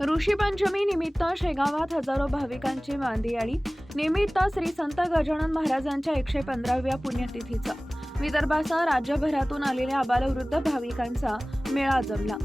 ऋषीपंचमी निमित्त शेगावात हजारो भाविकांची मांदियाळी निमित्त श्री संत गजानन महाराजांच्या एकशे पंधराव्या पुण्यतिथीचा. विदर्भासह राज्यभरातून आलेल्या आबालवृद्ध भाविकांचा मेळा जमला.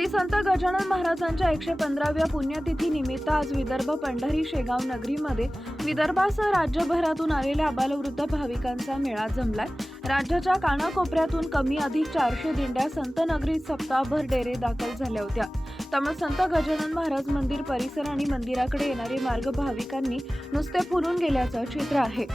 श्री संत गजानन महाराजांच्या एकशे पंधराव्या पुण्यतिथी निमित्त आज विदर्भ पंढरी शेगाव नगरीमध्ये विदर्भासह राज्यभरातून आलेल्या आबालवृद्ध भाविकांचा मेळा जमलाय. राज्याच्या कानाकोपऱ्यातून कमी अधिक चारशे दिंड्या संत नगरीत सप्ताहभर डेरे दाखल झाल्या होत्या. त्यामुळे संत गजानन महाराज मंदिर परिसर आणि मंदिराकडे येणारे मार्ग भाविकांनी नुसते फुलून गेल्याचं चित्र आहे.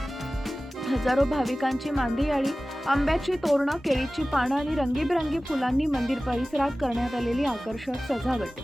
हजारो भाविकांची मांदियाळी आंब्याची तोरणं केळीची पानं आणि रंगीबेरंगी फुलांनी मंदिर परिसरात करण्यात आलेली आकर्षक सजावट.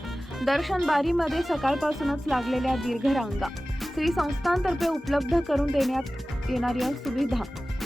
दर्शन बारीमध्ये सकाळपासूनच लागलेल्या दीर्घ रांगा. श्री संस्थांतर्फे उपलब्ध करून देण्यात येणाऱ्या सुविधा.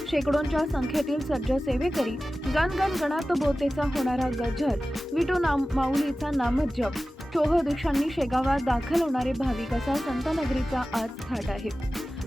शेकडोंच्या संख्येतील सज्ज सेवेकरी गण गण गणात बोतेचा होणारा गजर विटू नाम माऊलीचा नामजप चोह दिशांनी शेगावात दाखल होणारे भाविक असा संतनगरीचा आज थाट आहे.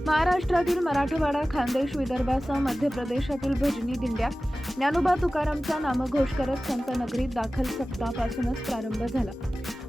महाराष्ट्रातील मराठवाडा खानदेश विदर्भासह मध्य प्रदेशातील भजनी दिंड्या ज्ञानोबा तुकारामचा नामघोष करत संत नगरीत दाखल सप्ताहापासूनच प्रारंभ झाला.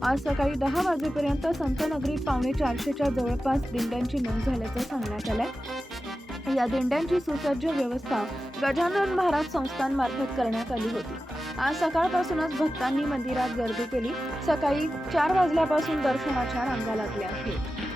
आज सकाळी दहा वाजेपर्यंत संत नगरीत पावणे चारशेच्या जवळपास दिंड्यांची नोंद झाल्याचं सांगण्यात आलंय. या दिंड्यांची सुसज्ज व्यवस्था गजानन महाराज संस्थांमार्फत करण्यात आली होती. आज सकाळपासूनच भक्तांनी मंदिरात गर्दी केली. सकाळी चार वाजल्यापासून दर्शनाच्या रांगा लागल्या आहेत.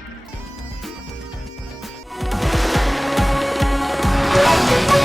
Thank you.